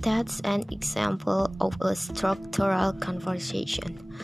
That's an example of a structural conversation.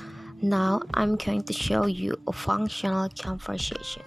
Now I'm going to show you a functional conversation.